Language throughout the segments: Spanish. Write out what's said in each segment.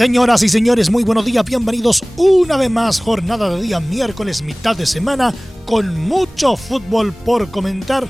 Señoras y señores, muy buenos días, bienvenidos una vez más, jornada de día miércoles, mitad de semana, con mucho fútbol por comentar.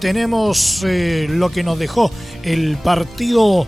Tenemos eh, lo que nos dejó el partido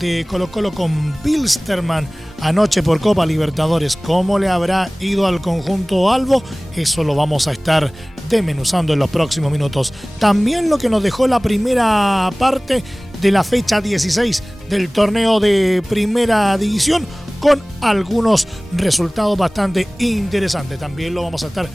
de Colo Colo con Bilsterman anoche por Copa Libertadores. ¿Cómo le habrá ido al conjunto Albo? Eso lo vamos a estar desmenuzando en los próximos minutos. También lo que nos dejó la primera parte de la fecha 16 del torneo de primera división con algunos resultados bastante interesantes. También lo vamos a estar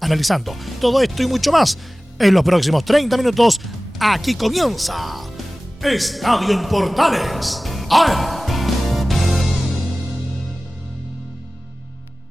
analizando. Todo esto y mucho más en los próximos 30 minutos. Aquí comienza Estadio en Portales.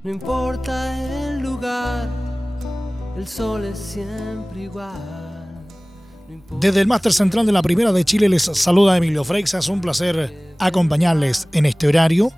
No importa el lugar, el sol es siempre igual. Desde el Máster Central de la Primera de Chile les saluda Emilio Freixas. Un placer acompañarles en este horario.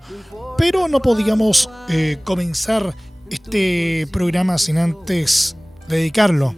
Pero no podíamos eh, comenzar este programa sin antes dedicarlo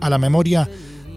a la memoria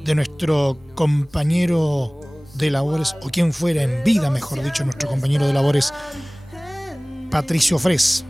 de nuestro compañero de labores, o quien fuera en vida, mejor dicho, nuestro compañero de labores, Patricio Fres,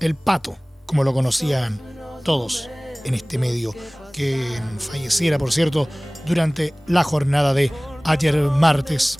el pato, como lo conocían todos en este medio, que falleciera, por cierto, durante la jornada de ayer martes.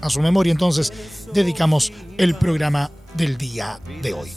A su memoria entonces dedicamos el programa del día de hoy.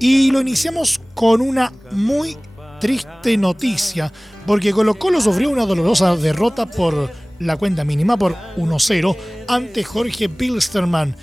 Y lo iniciamos con una muy triste noticia, porque Colo Colo sufrió una dolorosa derrota por la cuenta mínima por 1-0 ante Jorge Bilsterman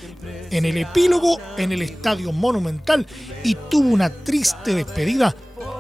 en el epílogo en el Estadio Monumental y tuvo una triste despedida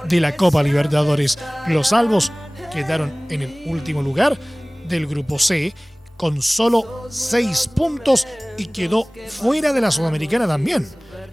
de la Copa Libertadores. Los salvos quedaron en el último lugar del grupo C con solo 6 puntos y quedó fuera de la Sudamericana también.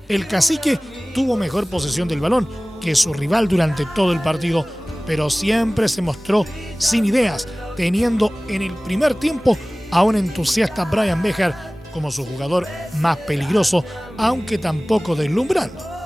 El cacique tuvo mejor posesión del balón que su rival durante todo el partido, pero siempre se mostró sin ideas, teniendo en el primer tiempo a un entusiasta Brian Bejar como su jugador más peligroso, aunque tampoco deslumbrando.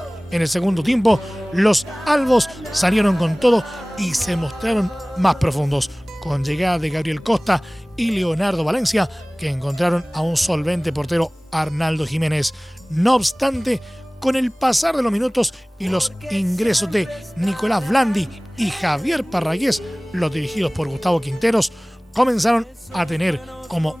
En el segundo tiempo, los albos salieron con todo y se mostraron más profundos, con llegada de Gabriel Costa y Leonardo Valencia, que encontraron a un solvente portero Arnaldo Jiménez. No obstante, con el pasar de los minutos y los ingresos de Nicolás Blandi y Javier Parragués, los dirigidos por Gustavo Quinteros, comenzaron a tener como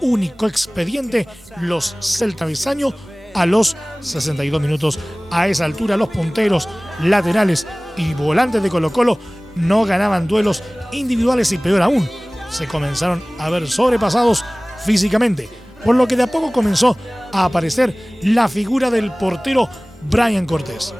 único expediente los Celta Bisaño a los 62 minutos. A esa altura los punteros, laterales y volantes de Colo Colo no ganaban duelos individuales y peor aún, se comenzaron a ver sobrepasados físicamente, por lo que de a poco comenzó a aparecer la figura del portero Brian Cortés.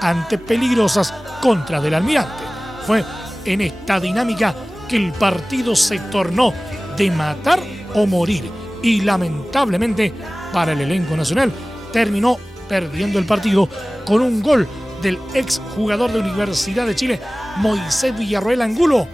Ante peligrosas contra del almirante, fue en esta dinámica que el partido se tornó de matar o morir y lamentablemente para el elenco nacional terminó perdiendo el partido con un gol del ex jugador de Universidad de Chile, Moisés Villarroel Angulo,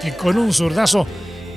que con un zurdazo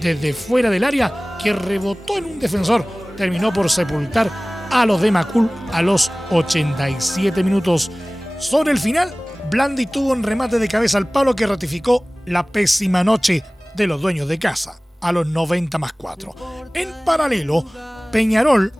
desde fuera del área que rebotó en un defensor, terminó por sepultar a los de Macul a los 87 minutos. Sobre el final, Blandi tuvo un remate de cabeza al palo que ratificó la pésima noche de los dueños de casa a los 90 más 4. En paralelo, Peñarol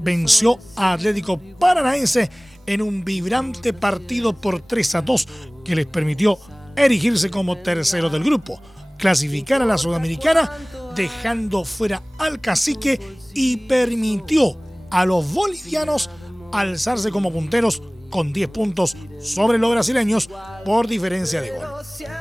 venció a Atlético Paranaense en un vibrante partido por 3 a 2 que les permitió erigirse como tercero del grupo, clasificar a la Sudamericana dejando fuera al cacique y permitió a los bolivianos alzarse como punteros con 10 puntos sobre los brasileños por diferencia de gol.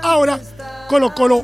Ahora Colo Colo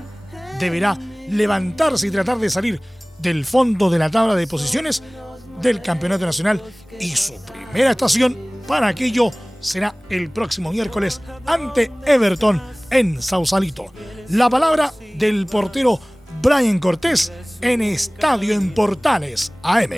deberá levantarse y tratar de salir del fondo de la tabla de posiciones del Campeonato Nacional y su primera estación para aquello será el próximo miércoles ante Everton en Sausalito. La palabra del portero Brian Cortés en Estadio en Portales AM.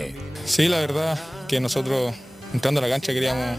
Sí, la verdad que nosotros entrando a la cancha queríamos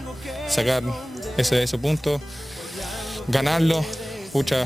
sacar ese, punto, ganarlo, pucha,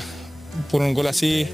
por un gol así,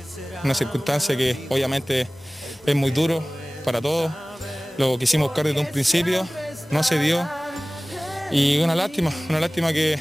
una circunstancia que obviamente es muy duro para todos. Lo quisimos buscar desde un principio, no se dio. Y una lástima, una lástima que,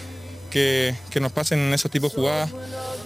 que, nos pasen esos tipos de jugadas,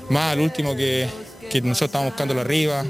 más al último que, nosotros estamos buscándolo arriba,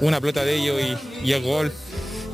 una pelota de ellos y, y el gol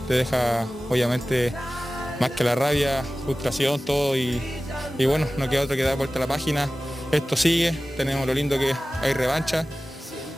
te deja obviamente más que la rabia, frustración, todo y, bueno, no queda otra que dar vuelta a la página. Esto sigue, tenemos lo lindo que hay revancha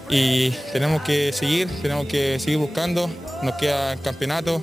y tenemos que seguir, tenemos que seguir buscando, nos queda el campeonato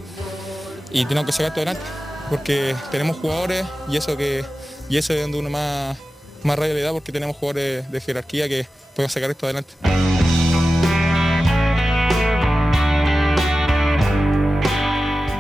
y tenemos que sacar esto adelante, porque tenemos jugadores y eso que y eso es donde uno más, más da porque tenemos jugadores de jerarquía que pueden sacar esto adelante.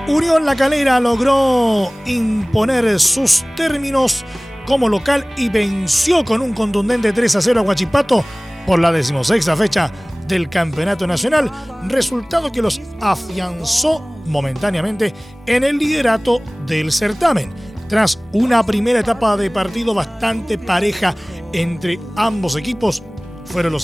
Unión La Calera logró imponer sus términos como local y venció con un contundente 3 a 0 a Huachipato por la decimosexta fecha del Campeonato Nacional, resultado que los afianzó momentáneamente en el liderato del certamen. Tras una primera etapa de partido bastante pareja entre ambos equipos, fueron los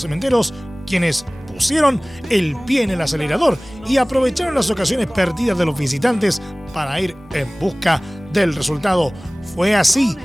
cementeros quienes pusieron el pie en el acelerador y aprovecharon las ocasiones perdidas de los visitantes para ir en busca del resultado. Fue así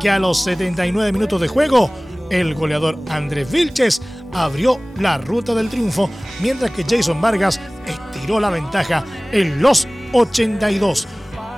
que a los 79 minutos de juego, el goleador Andrés Vilches abrió la ruta del triunfo, mientras que Jason Vargas estiró la ventaja en los 82.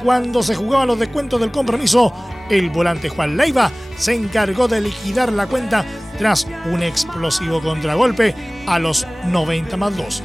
Cuando se jugaban los descuentos del compromiso, el volante Juan Leiva se encargó de liquidar la cuenta tras un explosivo contragolpe a los 90 más 2.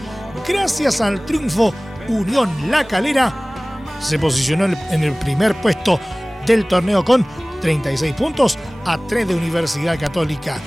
Gracias al triunfo, Unión La Calera se posicionó en el primer puesto del torneo con 36 puntos a 3 de Universidad Católica,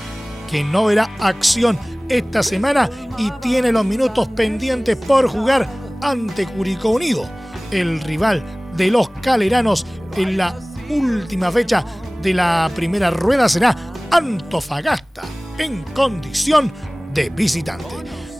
que no verá acción esta semana y tiene los minutos pendientes por jugar ante Curicó Unido, el rival de los caleranos en la última fecha de la primera rueda será Antofagasta en condición de visitante.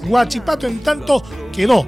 Huachipato en tanto quedó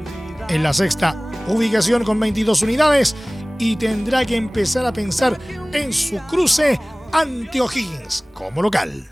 en la sexta ubicación con 22 unidades y tendrá que empezar a pensar en su cruce ante O'Higgins como local.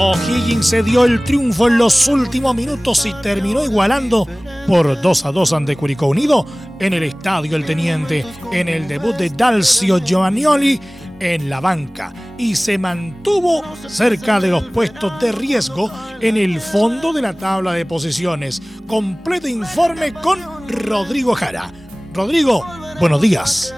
O'Higgins se dio el triunfo en los últimos minutos y terminó igualando por 2 a 2 ante Curicó Unido en el Estadio El Teniente, en el debut de Dalcio Giovannioli en la banca y se mantuvo cerca de los puestos de riesgo en el fondo de la tabla de posiciones. Completo informe con Rodrigo Jara. Rodrigo, buenos días.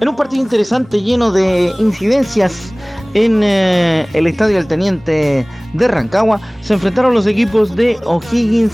En un partido interesante lleno de incidencias en eh, el estadio del Teniente de Rancagua se enfrentaron los equipos de O'Higgins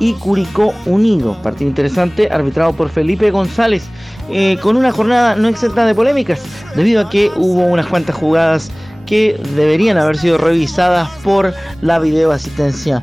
y Curicó Unido. Partido interesante arbitrado por Felipe González eh, con una jornada no exenta de polémicas debido a que hubo unas cuantas jugadas que deberían haber sido revisadas por la videoasistencia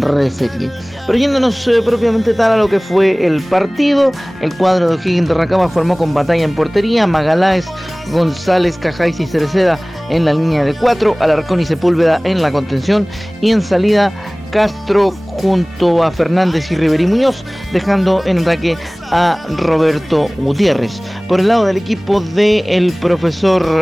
referee. Pero yéndonos eh, propiamente tal a lo que fue el partido, el cuadro de O'Higgins de Racama formó con batalla en portería, Magaláes, González, Cajáis y Cereceda en la línea de 4, Alarcón y Sepúlveda en la contención. Y en salida Castro junto a Fernández y Riverí Muñoz, dejando en ataque a Roberto Gutiérrez. Por el lado del equipo del profesor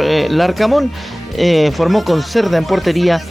eh, Larcamón, eh, formó con Cerda en portería,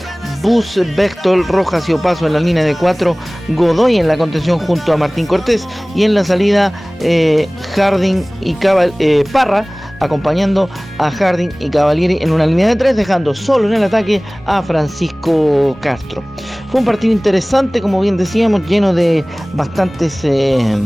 Bus, Bechtel, Rojas y Opaso en la línea de 4, Godoy en la contención junto a Martín Cortés y en la salida eh, Harding y Cabal, Parra acompañando a Harding y Cavalieri en una línea de tres, dejando solo en el ataque a Francisco Castro. Fue un partido interesante, como bien decíamos, lleno de bastantes eh,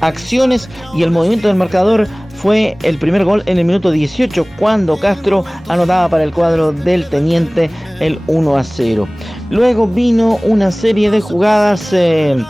acciones y el movimiento del marcador fue el primer gol en el minuto 18 cuando Castro anotaba para el cuadro del Teniente el 1 a 0. Luego vino una serie de jugadas eh,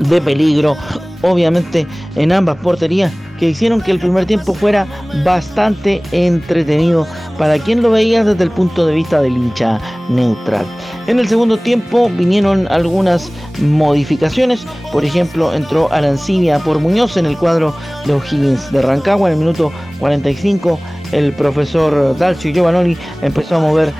de peligro, obviamente en ambas porterías que hicieron que el primer tiempo fuera bastante entretenido para quien lo veía desde el punto de vista del hincha neutral. En el segundo tiempo vinieron algunas modificaciones, por ejemplo entró Arancibia por Muñoz en el cuadro de O'Higgins de Rancagua. En el minuto 45 el profesor Dalcio Giovanoli empezó a mover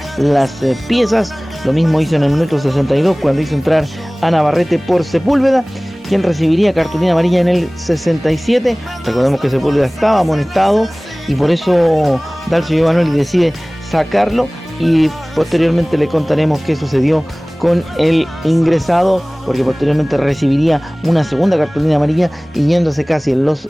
las eh, piezas. Lo mismo hizo en el minuto 62 cuando hizo entrar a Navarrete por Sepúlveda, quien recibiría cartulina amarilla en el 67. Recordemos que Sepúlveda estaba amonestado y por eso Dalcio Giovanoli decide sacarlo y posteriormente le contaremos qué sucedió con el ingresado, porque posteriormente recibiría una segunda cartulina amarilla y yéndose casi en los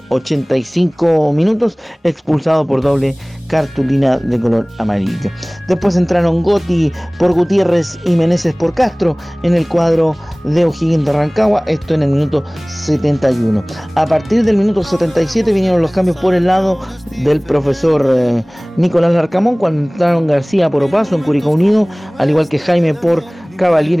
85 minutos, expulsado por doble cartulina de color amarillo. Después entraron Gotti por Gutiérrez y Meneses por Castro en el cuadro de O'Higgins de Rancagua, esto en el minuto 71. A partir del minuto 77 vinieron los cambios por el lado del profesor eh, Nicolás Larcamón, cuando entraron García por Opaso en Curicó Unido, al igual que Jaime por Cavalier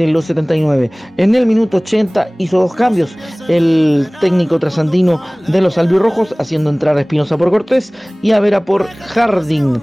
en los 79. En el minuto 80 hizo dos cambios. El técnico trasandino de los albirrojos haciendo entrar a Espinosa por Cortés y a Vera por Jardín.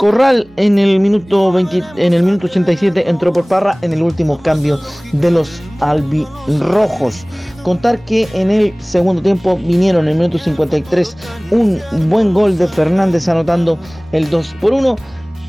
Corral en el minuto en el minuto 87 entró por Parra en el último cambio de los albirrojos. Contar que en el segundo tiempo vinieron en el minuto 53 un buen gol de Fernández anotando el 2 por 1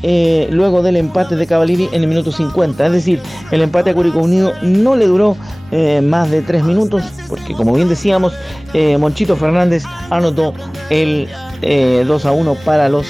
eh, luego del empate de Cavalieri en el minuto 50. Es decir, el empate a Curicó Unido no le duró eh, más de tres minutos, porque como bien decíamos, eh, Monchito Fernández anotó el 2 a 1 para los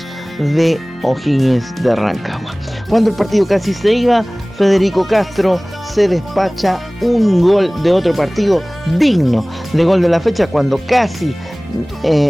de O'Higgins de Rancagua. Cuando el partido casi se iba, Federico Castro se despacha un gol de otro partido digno de gol de la fecha cuando casi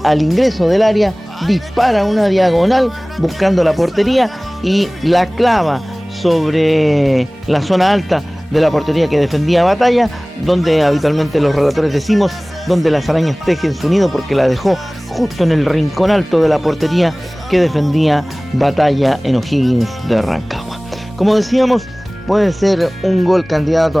al ingreso del área dispara una diagonal buscando la portería y la clava sobre la zona alta de la portería que defendía Batalla, donde habitualmente los relatores decimos, donde las arañas tejen su nido porque la dejó justo en el rincón alto de la portería que defendía Batalla en O'Higgins de Rancagua. Como decíamos, puede ser un gol candidato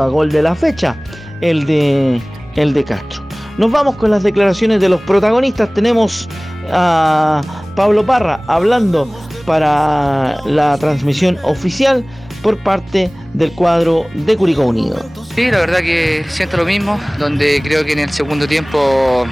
a gol de la fecha, el de, el de Castro. Nos vamos con las declaraciones de los protagonistas. Tenemos a Pablo Parra hablando para la transmisión oficial por parte del cuadro de Curicó Unido. Sí, la verdad que siento lo mismo, donde creo que en el segundo tiempo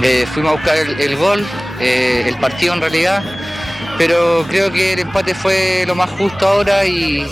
eh, fuimos a buscar el, gol, eh, el partido en realidad, pero creo que el empate fue lo más justo ahora y,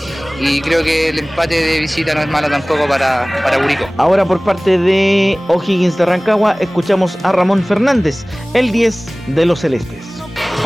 creo que el empate de visita no es malo tampoco para, para Curicó. Ahora por parte de O'Higgins de Rancagua escuchamos a Ramón Fernández, el 10 de los Celestes.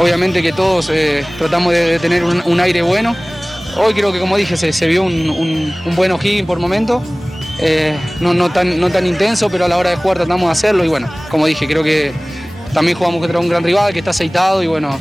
Obviamente que todos eh, tratamos de, tener un, aire bueno. Hoy creo que como dije se, vio un, buen O'Higgins por momento. Eh, no, tan, no tan intenso, pero a la hora de jugar tratamos de hacerlo y bueno, como dije, creo que también jugamos contra un gran rival que está aceitado y bueno,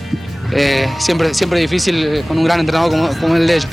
eh, siempre, siempre difícil con un gran entrenador como, como el de ellos.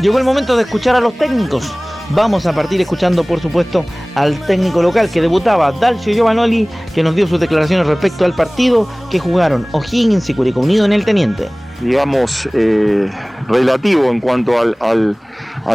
Llegó el momento de escuchar a los técnicos. Vamos a partir escuchando, por supuesto, al técnico local que debutaba, Dalcio Giovanoli, que nos dio sus declaraciones respecto al partido que jugaron O'Higgins y Curicó Unido en el Teniente. Digamos, eh, relativo en cuanto al,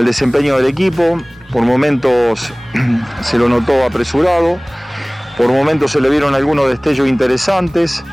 desempeño del equipo. Por momentos se lo notó apresurado, por momentos se le vieron algunos destellos interesantes.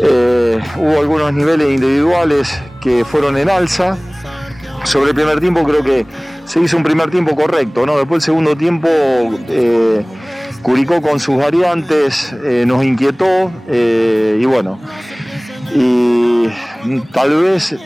Eh, hubo algunos niveles individuales que fueron en alza. Sobre el primer tiempo creo que se hizo un primer tiempo correcto, ¿no? Después el segundo tiempo eh, Curicó con sus variantes eh, nos inquietó eh, y bueno, y tal vez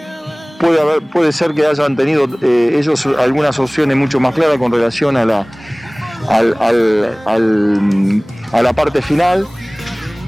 puede, haber, puede ser que hayan tenido ellos algunas opciones mucho más claras con relación a la, a la parte final.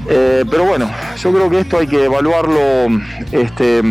pero bueno, yo creo que esto hay que evaluarlo este,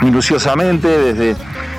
minuciosamente desde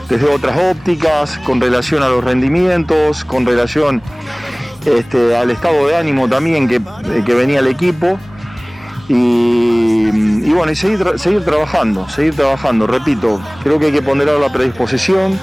desde otras ópticas, con relación a los rendimientos, con relación este, al estado de ánimo también que, venía el equipo. Y, bueno, y seguir, seguir trabajando, seguir trabajando, repito, creo que hay que ponderar la predisposición,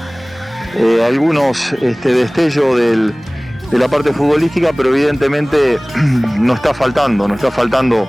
eh, algunos este, destellos de la parte futbolística, pero evidentemente no está faltando, no está faltando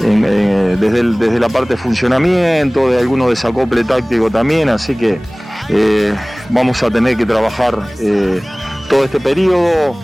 eh, desde, desde la parte de funcionamiento, de algunos desacople táctico también, así que eh, vamos a tener que trabajar eh, todo este periodo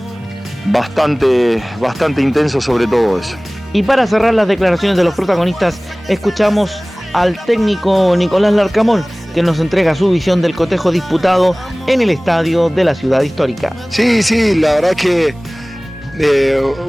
bastante, bastante intenso sobre todo eso. Y para cerrar las declaraciones de los protagonistas, escuchamos al técnico Nicolás Larcamón, que nos entrega su visión del cotejo disputado en el estadio de la ciudad histórica. Sí, sí, la verdad que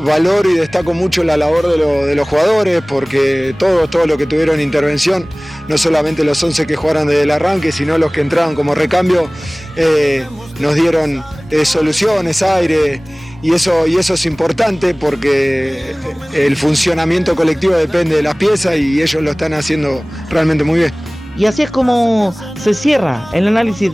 valoro y destaco mucho la labor de, los jugadores porque todos, todos los que tuvieron intervención, no solamente los 11 que jugaron desde el arranque, sino los que entraban como recambio, eh, nos dieron eh, soluciones, aire. Y eso, y eso es importante porque el funcionamiento colectivo depende de las piezas y ellos lo están haciendo realmente muy bien. Y así es como se cierra el análisis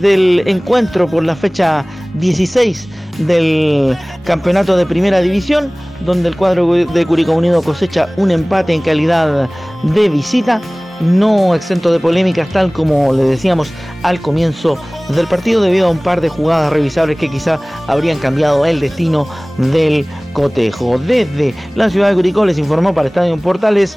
del encuentro por la fecha 16 del campeonato de primera división, donde el cuadro de Curicó Unido cosecha un empate en calidad de visita, no exento de polémicas, tal como le decíamos al comienzo del partido, debido a un par de jugadas revisables que quizá habrían cambiado el destino del cotejo. Desde la ciudad de Curicó les informó para Estadio Portales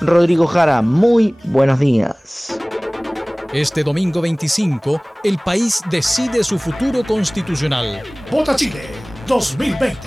Rodrigo Jara. Muy buenos días. Este domingo 25, el país decide su futuro constitucional. Vota Chile 2020.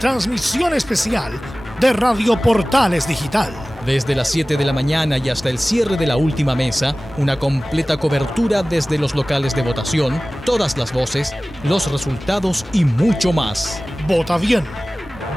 Transmisión especial de Radio Portales Digital. Desde las 7 de la mañana y hasta el cierre de la última mesa, una completa cobertura desde los locales de votación, todas las voces, los resultados y mucho más. Vota bien.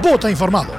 Vota informado.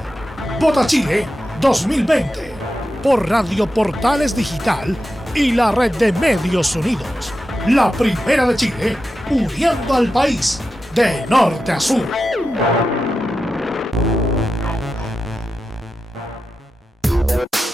Vota Chile 2020. Por Radio Portales Digital y la red de medios unidos. La primera de Chile, uniendo al país de norte a sur.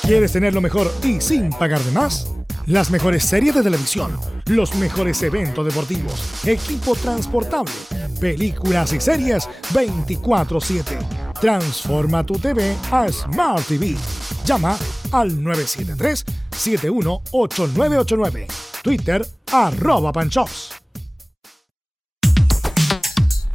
¿Quieres tener lo mejor y sin pagar de más? Las mejores series de televisión, los mejores eventos deportivos, equipo transportable, películas y series 24/7. Transforma tu TV a Smart TV. Llama al 973-718989. Twitter arroba panchops.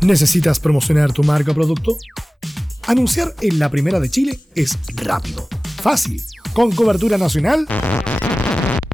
¿Necesitas promocionar tu marca o producto? Anunciar en la primera de Chile es rápido, fácil, con cobertura nacional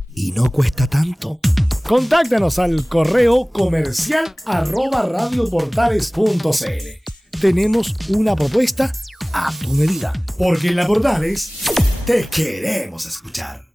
y no cuesta tanto. Contáctanos al correo comercial arroba radioportales.cl. Tenemos una propuesta a tu medida, porque en la Portales te queremos escuchar.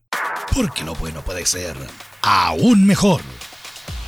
Porque lo bueno puede ser aún mejor.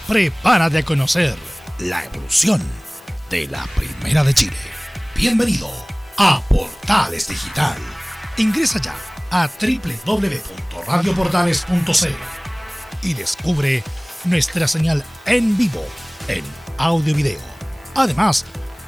Prepárate a conocer la evolución de la Primera de Chile. Bienvenido a Portales Digital. Ingresa ya a www.radioportales.cl y descubre nuestra señal en vivo en audio y video. Además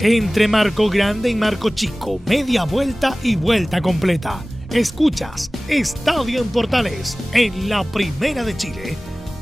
Entre Marco Grande y Marco Chico, media vuelta y vuelta completa Escuchas Estadio en Portales en la Primera de Chile,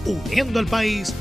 uniendo al país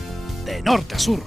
de norte a sur.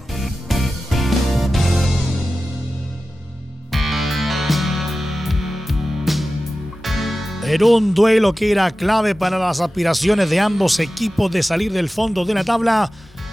Era un duelo que era clave para las aspiraciones de ambos equipos de salir del fondo de la tabla.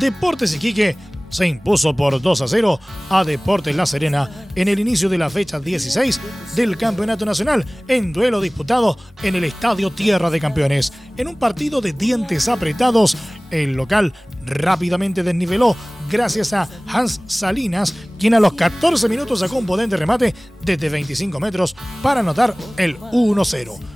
Deportes Iquique se impuso por 2 a 0 a Deportes La Serena en el inicio de la fecha 16 del Campeonato Nacional, en duelo disputado en el Estadio Tierra de Campeones. En un partido de dientes apretados, el local rápidamente desniveló gracias a Hans Salinas, quien a los 14 minutos sacó un potente remate desde 25 metros para anotar el 1-0.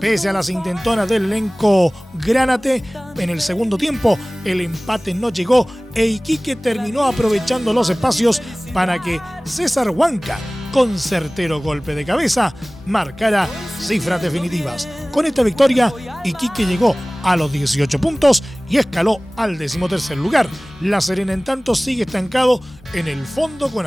Pese a las intentonas del elenco Granate, en el segundo tiempo el empate no llegó e Iquique terminó aprovechando los espacios para que César Huanca con certero golpe de cabeza, marcará cifras definitivas. Con esta victoria, Iquique llegó a los 18 puntos y escaló al decimotercer lugar. La Serena, en tanto, sigue estancado en el fondo con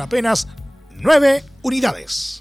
apenas 9 unidades.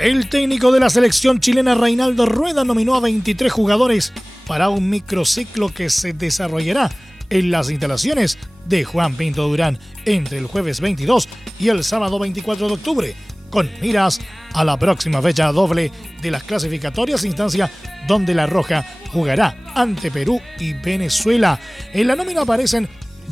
El técnico de la selección chilena Reinaldo Rueda nominó a 23 jugadores para un microciclo que se desarrollará en las instalaciones de Juan Pinto Durán entre el jueves 22 y el sábado 24 de octubre, con miras a la próxima fecha doble de las clasificatorias, instancia donde La Roja jugará ante Perú y Venezuela. En la nómina aparecen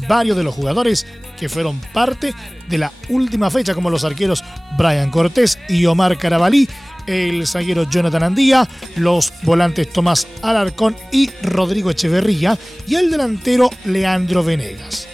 varios de los jugadores que fueron parte de la última fecha, como los arqueros Brian Cortés y Omar Carabalí, el zaguero Jonathan Andía, los volantes Tomás Alarcón y Rodrigo Echeverría y el delantero Leandro Venegas.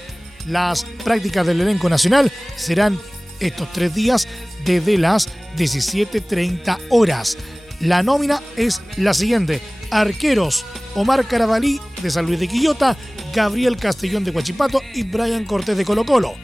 Las prácticas del elenco nacional serán estos tres días desde las 17.30 horas. La nómina es la siguiente. Arqueros, Omar Carabalí de San Luis de Quillota, Gabriel Castellón de Huachipato y Brian Cortés de Colo Colo.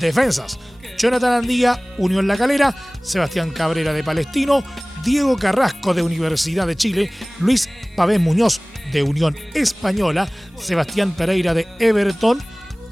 Defensas, Jonathan Andía, Unión La Calera, Sebastián Cabrera de Palestino, Diego Carrasco de Universidad de Chile, Luis Pavés Muñoz de Unión Española, Sebastián Pereira de Everton,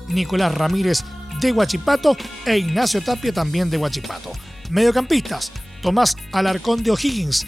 Nicolás Ramírez de Huachipato. E Ignacio Tapia también de Huachipato. Mediocampistas, Tomás Alarcón de O'Higgins,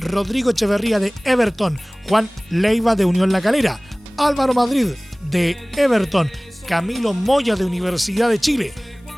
Rodrigo Echeverría de Everton, Juan Leiva de Unión La Calera, Álvaro Madrid de Everton, Camilo Moya de Universidad de Chile,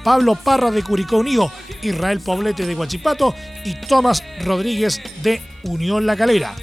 Pablo Parra de Curicó Unido, Israel Poblete de Huachipato y Tomás Rodríguez de Unión La Calera.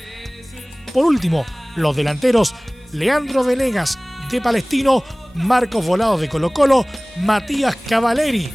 Por último, los delanteros Leandro Venegas de Palestino, Marcos Volados de Colo Colo, Matías Cavaleri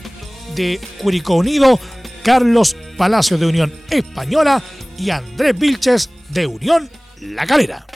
de Curicó Unido, Carlos Palacio de Unión Española y Andrés Vilches de Unión La Calera.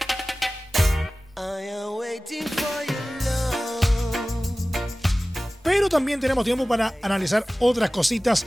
Pero también tenemos tiempo para analizar otras cositas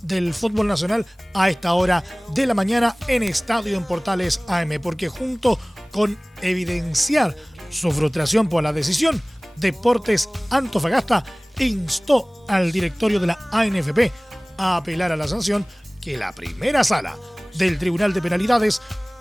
del fútbol nacional a esta hora de la mañana en Estadio en Portales AM, porque junto con evidenciar su frustración por la decisión, Deportes Antofagasta instó al directorio de la ANFP a apelar a la sanción que la primera sala del Tribunal de Penalidades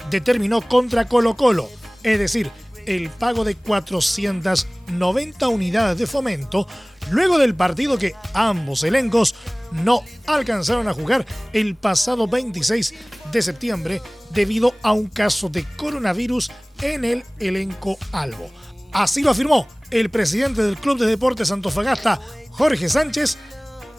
determinó contra Colo Colo, es decir, el pago de 490 unidades de fomento luego del partido que ambos elencos no alcanzaron a jugar el pasado 26 de septiembre debido a un caso de coronavirus en el elenco albo. Así lo afirmó el presidente del Club de Deportes Antofagasta, Jorge Sánchez,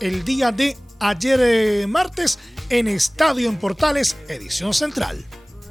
el día de ayer eh, martes en Estadio en Portales, edición central.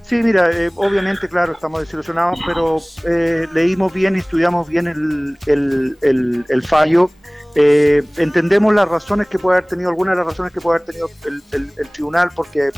Sí, mira, eh, obviamente, claro, estamos desilusionados, pero eh, leímos bien y estudiamos bien el, fallo. entendemos las razones que puede haber tenido, algunas de las razones que puede haber tenido el, tribunal, porque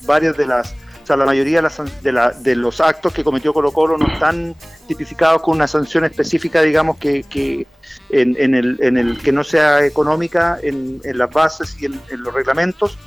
varias de las, o sea, la mayoría de, de, los actos que cometió Colo Colo no están tipificados con una sanción específica, digamos, que, que en, el, en el que no sea económica en, las bases y en, los reglamentos,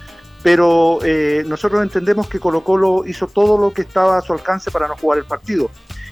pero eh, nosotros entendemos que Colo Colo hizo todo lo que estaba a su alcance para no jugar el partido.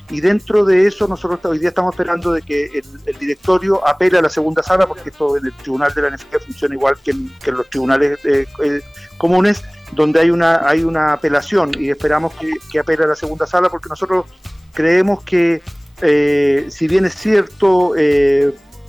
Y dentro de eso nosotros hoy día estamos esperando de que el, directorio apele a la segunda sala, porque esto en el tribunal de la NFP funciona igual que en, los tribunales eh, eh, comunes, donde hay una, hay una apelación y esperamos que, que apele a la segunda sala, porque nosotros creemos que si bien es cierto,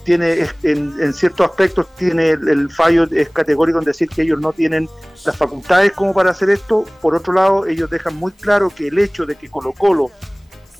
tiene en, ciertos aspectos tiene el, fallo es categórico en decir que ellos no tienen las facultades como para hacer esto. Por otro lado, ellos dejan muy claro que el hecho de que Colo Colo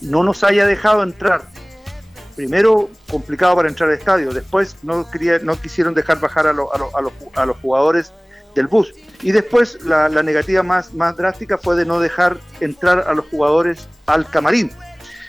no nos haya dejado entrar, primero complicado para entrar al estadio, después no, quería, no quisieron dejar bajar a, a, los, jugadores del bus. Y después la, la negativa más, más drástica fue de no dejar entrar a los jugadores al camarín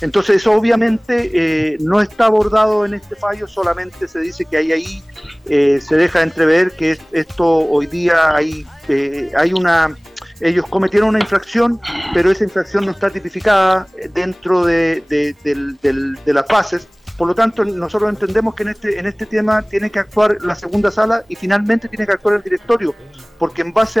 entonces eso obviamente eh, no está abordado en este fallo, solamente se dice que hay ahí, eh, se deja entrever que esto hoy día hay, eh, hay una, ellos cometieron una infracción, pero esa infracción no está tipificada dentro de, de, las bases. Por lo tanto, nosotros entendemos que en este, en este tema tiene que actuar la segunda sala y finalmente tiene que actuar el directorio, porque en base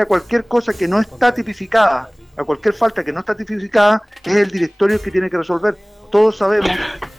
a cualquier cosa que no está tipificada, a cualquier falta que no está tipificada, es el directorio que tiene que resolver todos sabemos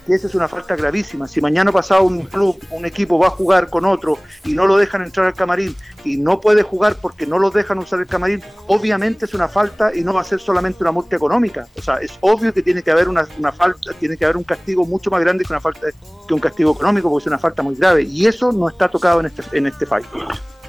que esa es una falta gravísima. Si mañana pasado un club, un equipo va a jugar con otro y no lo dejan entrar al camarín y no puede jugar porque no lo dejan usar el camarín, obviamente es una falta y no va a ser solamente una multa económica. O sea, es obvio que tiene que haber una, falta, tiene que haber un castigo mucho más grande que una falta que un castigo económico porque es una falta muy grave y eso no está tocado en este en este fallo.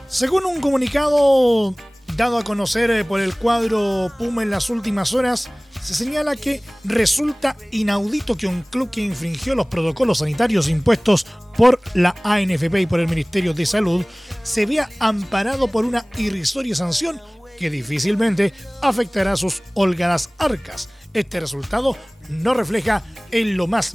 Según un comunicado dado a conocer eh, por el cuadro Puma en las últimas horas, se señala que resulta inaudito que un club que infringió los protocolos sanitarios impuestos por la ANFP y por el Ministerio de Salud se vea amparado por una irrisoria sanción que difícilmente afectará sus holgadas arcas. Este resultado no refleja en lo más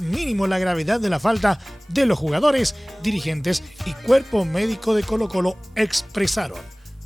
mínimo la gravedad de la falta de los jugadores, dirigentes y cuerpo médico de Colo Colo expresaron.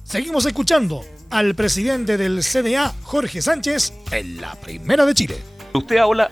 Seguimos escuchando al presidente del CDA, Jorge Sánchez, en la Primera de Chile. Usted habla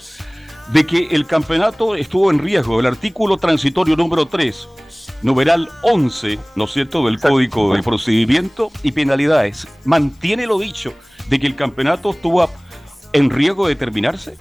de que el campeonato estuvo en riesgo. El artículo transitorio número 3, numeral 11, ¿no es cierto?, del Código de Procedimiento y Penalidades, mantiene lo dicho de que el campeonato estuvo en riesgo de terminarse.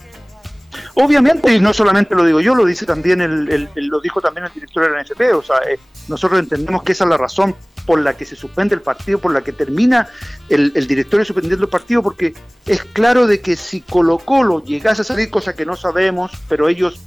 Obviamente, y no solamente lo digo yo, lo dice también el, lo dijo también el director de la NFP, o sea, eh, nosotros entendemos que esa es la razón por la que se suspende el partido, por la que termina el, el directorio suspendiendo el partido, porque es claro de que si Colo Colo llegase a salir, cosa que no sabemos, pero ellos,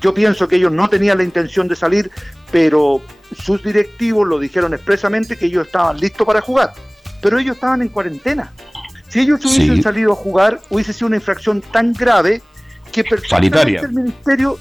yo pienso que ellos no tenían la intención de salir, pero sus directivos lo dijeron expresamente que ellos estaban listos para jugar, pero ellos estaban en cuarentena. Si ellos hubiesen salido a jugar, hubiese sido una infracción tan grave que perfectamente el ministerio,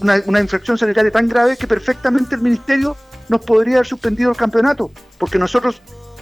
una, una, infracción sanitaria tan grave que perfectamente el ministerio nos podría haber suspendido el campeonato, porque nosotros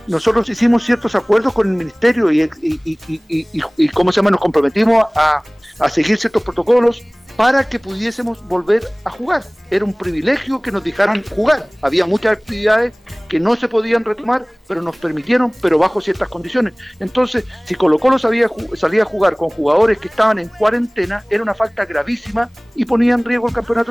nosotros hicimos ciertos acuerdos con el ministerio y, y, y, y ¿cómo se llama? Nos comprometimos a, a seguir ciertos protocolos para que pudiésemos volver a jugar. Era un privilegio que nos dejaran jugar. Había muchas actividades que no se podían retomar, pero nos permitieron, pero bajo ciertas condiciones. Entonces, si Colo Colo salía, salía a jugar con jugadores que estaban en cuarentena, era una falta gravísima y ponía en riesgo el campeonato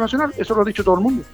nacional. Eso lo ha dicho todo el mundo.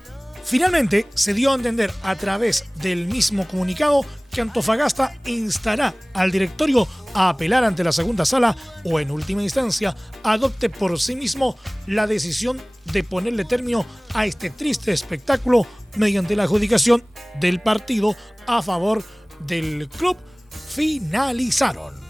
Finalmente, se dio a entender a través del mismo comunicado que Antofagasta instará al directorio a apelar ante la segunda sala o en última instancia adopte por sí mismo la decisión de ponerle término a este triste espectáculo mediante la adjudicación del partido a favor del club. Finalizaron.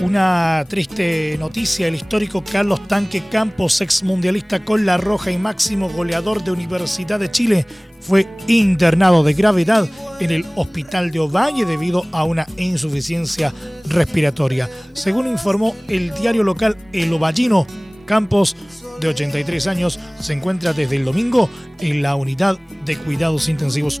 Una triste noticia, el histórico Carlos Tanque Campos, ex mundialista con la roja y máximo goleador de Universidad de Chile, fue internado de gravedad en el hospital de Ovalle debido a una insuficiencia respiratoria. Según informó el diario local El Ovallino, Campos, de 83 años, se encuentra desde el domingo en la unidad de cuidados intensivos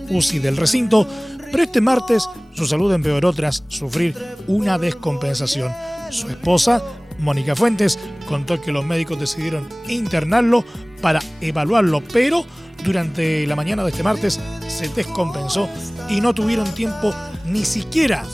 UCI del recinto, pero este martes su salud empeoró tras sufrir una descompensación. Su esposa, Mónica Fuentes, contó que los médicos decidieron internarlo para evaluarlo, pero durante la mañana de este martes se descompensó y no tuvieron tiempo ni siquiera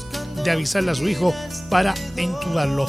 de avisarle a su hijo para entubarlo.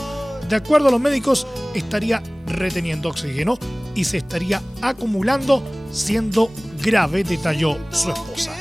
De acuerdo a los médicos, estaría reteniendo oxígeno y se estaría acumulando, siendo grave, detalló su esposa.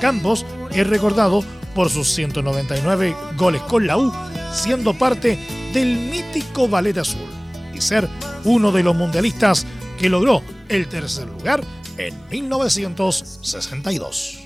Campos es recordado por sus 199 goles con la U, siendo parte del mítico Ballet Azul y ser uno de los mundialistas que logró el tercer lugar en 1962.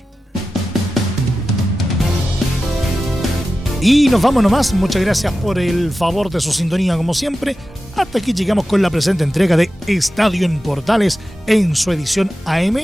Y nos vamos nomás, muchas gracias por el favor de su sintonía como siempre. Hasta aquí llegamos con la presente entrega de Estadio en Portales en su edición AM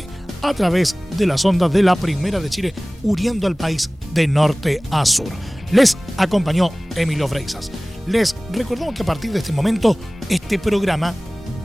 a través de las ondas de la Primera de Chile, uniendo al país de norte a sur. Les acompañó Emilio Freixas. Les recordamos que a partir de este momento este programa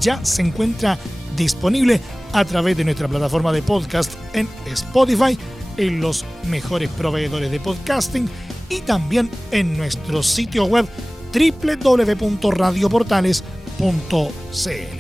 ya se encuentra disponible a través de nuestra plataforma de podcast en Spotify, en los mejores proveedores de podcasting y también en nuestro sitio web www.radioportales.cl.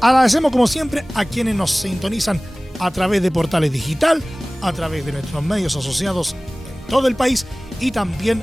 Agradecemos como siempre a quienes nos sintonizan a través de portales digital, a través de nuestros medios asociados en todo el país y también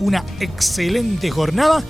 una excelente jornada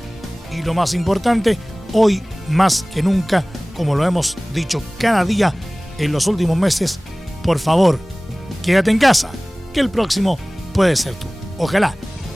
y lo más importante, hoy más que nunca, como lo hemos dicho cada día en los últimos meses, por favor, quédate en casa, que el próximo puede ser tú. Ojalá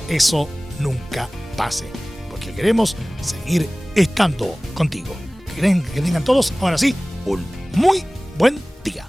eso nunca pase, porque queremos seguir estando contigo. Que tengan todos, ahora sí, un muy buen día.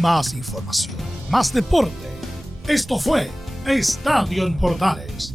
Más información más deporte. Esto fue Estadio en Portales,